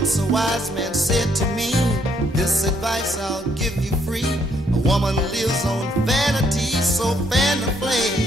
Once a wise man said to me, This advice I'll give you free. A woman lives on vanity, so fan the flame.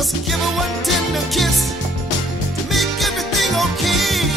Just give her one tender kiss to make everything okay.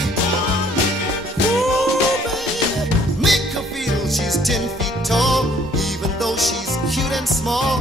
Ooh, baby, make her feel she's ten feet tall, even though she's cute and small.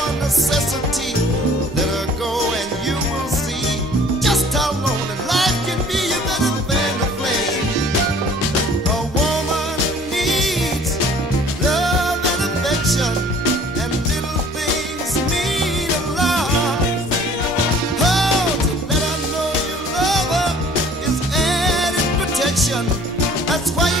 That's why